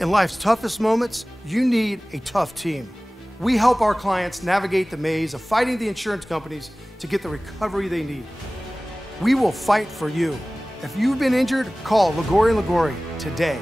In life's toughest moments, you need a tough team. We help our clients navigate the maze of fighting the insurance companies to get the recovery they need. We will fight for you. If you've been injured, call Ligori and Ligori today.